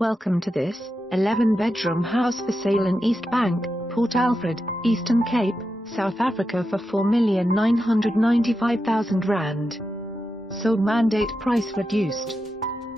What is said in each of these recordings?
Welcome to this 11 bedroom house for sale in East Bank, Port Alfred, Eastern Cape, South Africa for R4,995,000. Sole mandate price reduced.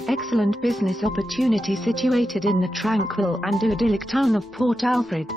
Excellent business opportunity situated in the tranquil and idyllic town of Port Alfred.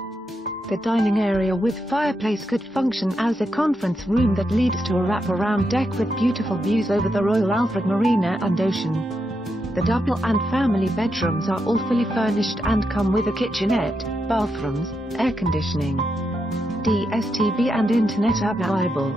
The dining area with fireplace could function as a conference room that leads to a wraparound deck with beautiful views over the Royal Alfred Marina and ocean. The double and family bedrooms are all fully furnished and come with a kitchenette, bathrooms, air conditioning, DSTV and internet available.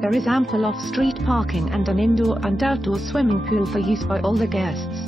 There is ample off-street parking and an indoor and outdoor swimming pool for use by all the guests.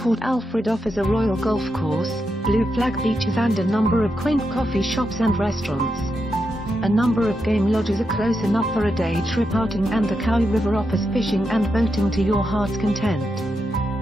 Port Alfred offers a royal golf course, blue flag beaches and a number of quaint coffee shops and restaurants. A number of game lodges are close enough for a day trip outing and the Kowie River offers fishing and boating to your heart's content.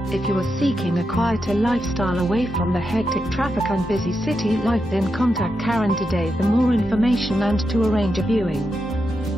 If you are seeking a quieter lifestyle away from the hectic traffic and busy city life then contact Karen today for more information and to arrange a viewing.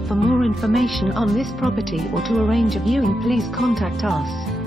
For more information on this property or to arrange a viewing please contact us.